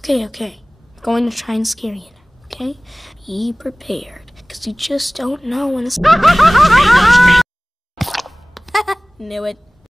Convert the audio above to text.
Okay, okay. I'm going to try and scare you now, okay? Be prepared, because you just don't know when it's. Knew it.